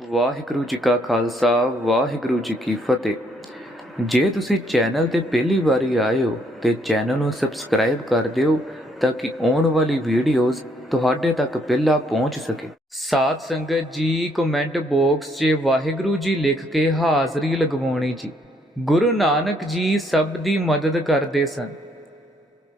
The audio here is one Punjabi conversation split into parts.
ਵਾਹਿਗੁਰੂ ਜੀ ਕਾ ਖਾਲਸਾ, ਵਾਹਿਗੁਰੂ ਜੀ ਕੀ ਫਤਿਹ। ਜੇ ਤੁਸੀਂ ਚੈਨਲ ਤੇ ਪਹਿਲੀ ਵਾਰੀ ਆਏ ਹੋ ਤੇ ਚੈਨਲ ਨੂੰ ਸਬਸਕ੍ਰਾਈਬ ਕਰ ਦਿਓ ਤਾਂ ਕਿ ਆਉਣ ਵਾਲੀ ਵੀਡੀਓਜ਼ ਤੁਹਾਡੇ ਤੱਕ ਪਹਿਲਾਂ ਪਹੁੰਚ ਸਕੇ। ਸਾਧ ਸੰਗਤ ਜੀ ਕਮੈਂਟ ਬਾਕਸ 'ਚ ਵਾਹਿਗੁਰੂ ਜੀ ਲਿਖ ਕੇ ਹਾਜ਼ਰੀ ਲਗਵਾਉਣੀ ਜੀ। ਗੁਰੂ ਨਾਨਕ ਜੀ ਸਭ ਦੀ ਮਦਦ ਕਰਦੇ ਸਨ।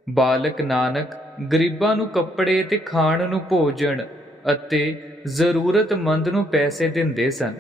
ਬਾਲਕ ਨਾਨਕ, ਗਰੀਬਾਂ ਨੂੰ ਕੱਪੜੇ ਤੇ ਖਾਣ ਨੂੰ ਭੋਜਨ ਅਤੇ ਜ਼ਰੂਰਤਮੰਦ ਨੂੰ ਪੈਸੇ ਦਿੰਦੇ ਸਨ।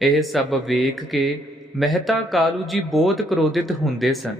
ਇਹ ਸਭ ਵੇਖ ਕੇ ਮਹਿਤਾ ਕਾਲੂ ਜੀ ਬਹੁਤ ਕ੍ਰੋਧਿਤ ਹੁੰਦੇ ਸਨ।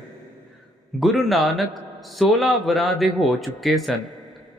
ਗੁਰੂ ਨਾਨਕ 16 ਵਰਾਂ ਦੇ ਹੋ ਚੁੱਕੇ ਸਨ।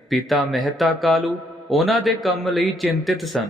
ਪਿਤਾ ਮਹਿਤਾ ਕਾਲੂ ਉਹਨਾਂ ਦੇ ਕੰਮ ਲਈ ਚਿੰਤਿਤ ਸਨ।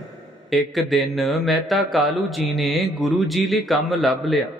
ਇੱਕ ਦਿਨ ਮਹਿਤਾ ਕਾਲੂ ਜੀ ਨੇ ਗੁਰੂ ਜੀ ਲਈ ਕੰਮ ਲੱਭ ਲਿਆ।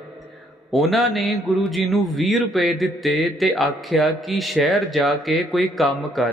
ਉਹਨਾਂ ਨੇ ਗੁਰੂ ਜੀ ਨੂੰ 20 ਰੁਪਏ ਦਿੱਤੇ ਤੇ ਆਖਿਆ ਕਿ ਸ਼ਹਿਰ ਜਾ ਕੇ ਕੋਈ ਕੰਮ ਕਰ।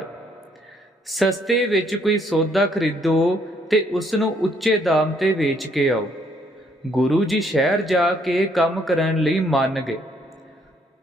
ਸਸਤੇ ਵਿੱਚ ਕੋਈ ਸੌਦਾ ਖਰੀਦੋ ਤੇ ਉਸ ਨੂੰ ਉੱਚੇ ਦਾਮ ਤੇ ਵੇਚ ਕੇ ਆਓ। ਗੁਰੂ ਜੀ ਸ਼ਹਿਰ ਜਾ ਕੇ ਕੰਮ ਕਰਨ ਲਈ ਮੰਨ ਗਏ।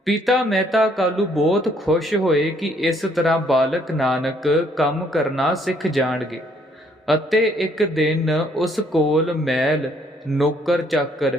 ਪਿਤਾ ਮਹਿਤਾ ਕਾਲੂ ਬਹੁਤ ਖੁਸ਼ ਹੋਏ ਕਿ ਇਸ ਤਰ੍ਹਾਂ ਬਾਲਕ ਨਾਨਕ ਕੰਮ ਕਰਨਾ ਸਿੱਖ ਜਾਣਗੇ ਅਤੇ ਇੱਕ ਦਿਨ ਉਸ ਕੋਲ ਮਹਿਲ ਨੌਕਰ ਚਾਕਰ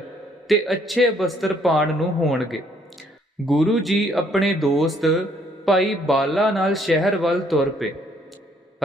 ਤੇ ਅੱਛੇ ਵਸਤਰ ਪਾਣ ਨੂੰ ਹੋਣਗੇ। ਗੁਰੂ ਜੀ ਆਪਣੇ ਦੋਸਤ ਭਾਈ ਬਾਲਾ ਨਾਲ ਸ਼ਹਿਰ ਵੱਲ ਤੁਰ ਪਏ।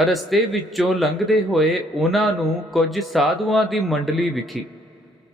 ਰਸਤੇ ਵਿੱਚੋਂ ਲੰਘਦੇ ਹੋਏ ਉਹਨਾਂ ਨੂੰ ਕੁਝ ਸਾਧੂਆਂ ਦੀ ਮੰਡਲੀ ਵਿਖੀ।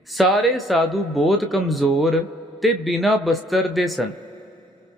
ਸਾਰੇ ਸਾਧੂ ਬਹੁਤ ਕਮਜ਼ੋਰ ਤੇ ਬਿਨਾਂ ਬਸਤਰ ਦੇ ਸਨ।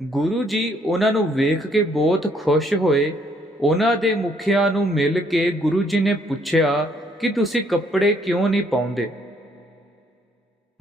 ਗੁਰੂ ਜੀ ਉਹਨਾਂ ਨੂੰ ਵੇਖ ਕੇ ਬਹੁਤ ਖੁਸ਼ ਹੋਏ। ਉਹਨਾਂ ਦੇ ਮੁਖੀਆਂ ਨੂੰ ਮਿਲ ਕੇ ਗੁਰੂ ਜੀ ਨੇ ਪੁੱਛਿਆ ਕਿ ਤੁਸੀਂ ਕੱਪੜੇ ਕਿਉਂ ਨਹੀਂ ਪਾਉਂਦੇ?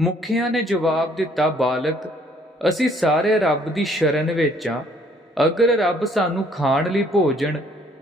ਮੁਖੀਆਂ ਨੇ ਜਵਾਬ ਦਿੱਤਾ, ਬਾਲਕ, ਅਸੀਂ ਸਾਰੇ ਰੱਬ ਦੀ ਸ਼ਰਨ ਵਿੱਚ ਆ ਅਗਰ ਰੱਬ ਸਾਨੂੰ ਖਾਣ ਲਈ ਭੋਜਨ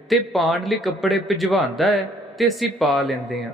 ਤੇ ਪਾਣ ਲਈ ਕੱਪੜੇ ਭਿਜਵਾਉਂਦਾ ਹੈ ਤੇ ਅਸੀਂ ਪਾ ਲੈਂਦੇ ਹਾਂ।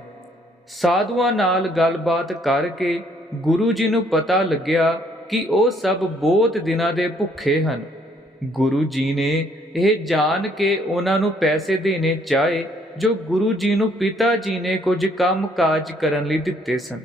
ਸਾਧੂਆਂ ਨਾਲ ਗੱਲਬਾਤ ਕਰਕੇ ਗੁਰੂ ਜੀ ਨੂੰ ਪਤਾ ਲੱਗਿਆ ਕਿ ਉਹ ਸਭ ਬਹੁਤ ਦਿਨਾਂ ਦੇ ਭੁੱਖੇ ਹਨ। ਗੁਰੂ ਜੀ ਨੇ ਇਹ ਜਾਣ ਕੇ ਉਹਨਾਂ ਨੂੰ ਪੈਸੇ ਦੇਣੇ ਚਾਹੇ, ਜੋ ਗੁਰੂ ਜੀ ਨੂੰ ਪਿਤਾ ਜੀ ਨੇ ਕੁਝ ਕੰਮ ਕਾਜ ਕਰਨ ਲਈ ਦਿੱਤੇ ਸਨ।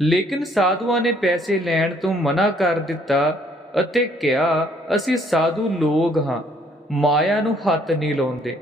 ਲੇਕਿਨ ਸਾਧੂਆਂ ਨੇ ਪੈਸੇ ਲੈਣ ਤੋਂ ਮਨਾ ਕਰ ਦਿੱਤਾ ਅਤੇ ਕਿਹਾ, ਅਸੀਂ ਸਾਧੂ ਲੋਕ ਹਾਂ। ਮਾਇਆ ਨੂੰ ਹੱਥ ਨਹੀਂ ਲਾਉਂਦੇ।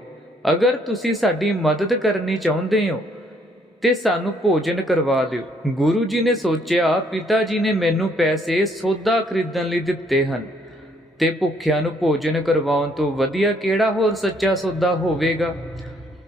ਅਗਰ ਤੁਸੀਂ ਸਾਡੀ ਮਦਦ ਕਰਨੀ ਚਾਹੁੰਦੇ ਹੋ, ਤੇ ਸਾਨੂੰ ਭੋਜਨ ਕਰਵਾ ਦਿਓ। ਗੁਰੂ ਜੀ ਨੇ ਸੋਚਿਆ, ਪਿਤਾ ਜੀ ਨੇ ਮੈਨੂੰ ਪੈਸੇ ਸੌਦਾ ਖਰੀਦਣ ਲਈ ਦਿੱਤੇ ਹਨ, ਤੇ ਭੁੱਖਿਆਂ ਨੂੰ ਭੋਜਨ ਕਰਵਾਉਣ ਤੋਂ ਵਧੀਆ ਕਿਹੜਾ ਹੋਰ ਸੱਚਾ ਸੌਦਾ ਹੋਵੇਗਾ?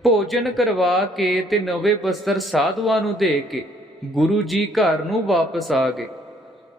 ਭੋਜਨ ਕਰਵਾ ਕੇ ਤੇ ਨਵੇਂ ਬਸਤਰ ਸਾਧੂਆਂ ਨੂੰ ਦੇ ਕੇ ਗੁਰੂ ਜੀ ਘਰ ਨੂੰ ਵਾਪਸ ਆ ਗਏ।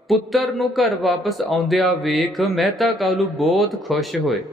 ਪੁੱਤਰ ਨੂੰ ਘਰ ਵਾਪਸ ਆਉਂਦਿਆਂ ਵੇਖ ਮਹਿਤਾ ਕਾਲੂ ਬਹੁਤ ਖੁਸ਼ ਹੋਏ।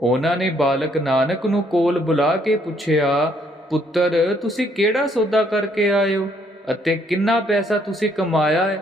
ਉਹਨਾਂ ਨੇ ਬਾਲਕ ਨਾਨਕ ਨੂੰ ਕੋਲ ਬੁਲਾ ਕੇ ਪੁੱਛਿਆ, ਪੁੱਤਰ, ਤੁਸੀਂ ਕਿਹੜਾ ਸੌਦਾ ਕਰਕੇ ਆਏ ਹੋ ਅਤੇ ਕਿੰਨਾ ਪੈਸਾ ਤੁਸੀਂ ਕਮਾਇਆ ਹੈ?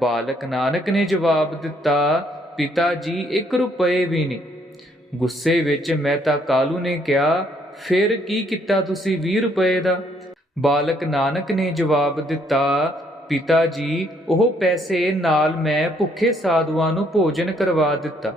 ਬਾਲਕ ਨਾਨਕ ਨੇ ਜਵਾਬ ਦਿੱਤਾ, ਪਿਤਾ ਜੀ 1 ਰੁਪਏ ਵੀ ਨਹੀਂ। ਗੁੱਸੇ ਵਿੱਚ ਮਹਿਤਾ ਕਾਲੂ ਨੇ ਕਿਹਾ, ਫਿਰ ਕੀ ਕੀਤਾ ਤੁਸੀਂ 20 ਰੁਪਏ ਦਾ? ਬਾਲਕ ਨਾਨਕ ਨੇ ਜਵਾਬ ਦਿੱਤਾ, ਪਿਤਾ ਜੀ, ਉਹ ਪੈਸੇ ਨਾਲ ਮੈਂ ਭੁੱਖੇ ਸਾਧੂਆਂ ਨੂੰ ਭੋਜਨ ਕਰਵਾ ਦਿੱਤਾ।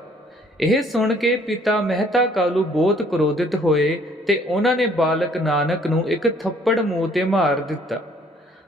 ਇਹ ਸੁਣ ਕੇ ਪਿਤਾ ਮਹਿਤਾ ਕਾਲੂ ਬਹੁਤ ਕ੍ਰੋਧਿਤ ਹੋਏ ਤੇ ਉਹਨਾਂ ਨੇ ਬਾਲਕ ਨਾਨਕ ਨੂੰ ਇੱਕ ਥੱਪੜ ਮੂੰਹ ਤੇ ਮਾਰ ਦਿੱਤਾ।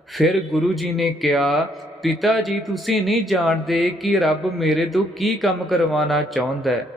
ਫਿਰ ਗੁਰੂ ਜੀ ਨੇ ਕਿਹਾ, ਪਿਤਾ ਜੀ, ਤੁਸੀਂ ਨਹੀਂ ਜਾਣਦੇ ਕਿ ਰੱਬ ਮੇਰੇ ਤੋਂ ਕੀ ਕੰਮ ਕਰਵਾਉਣਾ ਚਾਹੁੰਦਾ ਹੈ।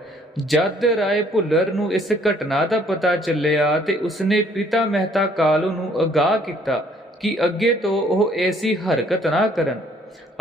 ਜਦ ਰਾਏ ਭੁੱਲਰ ਨੂੰ ਇਸ ਘਟਨਾ ਦਾ ਪਤਾ ਚੱਲਿਆ ਤੇ ਉਸਨੇ ਪਿਤਾ ਮਹਿਤਾ ਕਾਲੂ ਨੂੰ ਅਗਾਹ ਕੀਤਾ ਕਿ ਅੱਗੇ ਤੋਂ ਉਹ ਐਸੀ ਹਰਕਤ ਨਾ ਕਰਨ।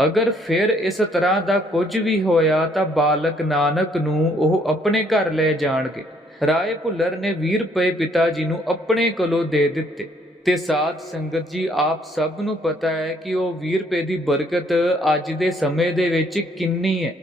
ਅਗਰ ਫਿਰ ਇਸ ਤਰ੍ਹਾਂ ਦਾ ਕੁਝ ਵੀ ਹੋਇਆ ਤਾਂ ਬਾਲਕ ਨਾਨਕ ਨੂੰ ਉਹ ਆਪਣੇ ਘਰ ਲੈ ਜਾਣਗੇ। ਰਾਏ ਭੁੱਲਰ ਨੇ 20 ਰੁਪਏ ਪਿਤਾ ਜੀ ਨੂੰ ਆਪਣੇ ਕੋਲੋਂ ਦੇ ਦਿੱਤੇ। ਤੇ ਸਾਧ ਸੰਗਤ ਜੀ, ਆਪ ਸਭ ਨੂੰ ਪਤਾ ਹੈ ਕਿ ਉਹ 20 ਰੁਪਏ ਦੀ ਬਰਕਤ ਅੱਜ ਦੇ ਸਮੇਂ ਦੇ ਵਿੱਚ ਕਿੰਨੀ ਹੈ।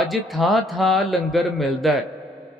ਅੱਜ ਥਾਂ ਥਾਂ ਲੰਗਰ ਮਿਲਦਾ ਹੈ।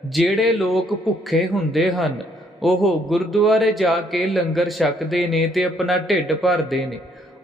ਜਿਹੜੇ ਲੋਕ ਭੁੱਖੇ ਹੁੰਦੇ ਹਨ, ਉਹ ਗੁਰਦੁਆਰੇ ਜਾ ਕੇ ਲੰਗਰ ਛਕਦੇ ਨੇ ਤੇ ਆਪਣਾ ਢਿੱਡ ਭਰਦੇ ਨੇ।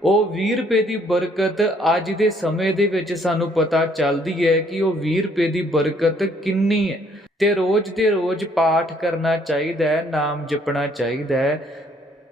ਉਹ 20 ਰੁਪਏ ਦੀ ਬਰਕਤ ਅੱਜ ਦੇ ਸਮੇਂ ਦੇ ਵਿੱਚ ਸਾਨੂੰ ਪਤਾ ਚੱਲਦੀ ਹੈ ਕਿ ਉਹ 20 ਰੁਪਏ ਦੀ ਬਰਕਤ ਕਿੰਨੀ ਹੈ। ਤੇ ਰੋਜ਼ ਤੇ ਰੋਜ਼ ਪਾਠ ਕਰਨਾ ਚਾਹੀਦਾ ਹੈ, ਨਾਮ ਜਪਣਾ ਚਾਹੀਦਾ ਹੈ।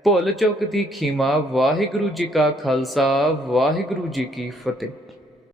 ਭੁੱਲ ਚੁੱਕ ਦੀ ਖੀਮਾ, ਵਾਹਿਗੁਰੂ ਜੀ ਕਾ ਖਾਲਸਾ, ਵਾਹਿਗੁਰੂ ਜੀ ਕੀ ਫਤਿਹ।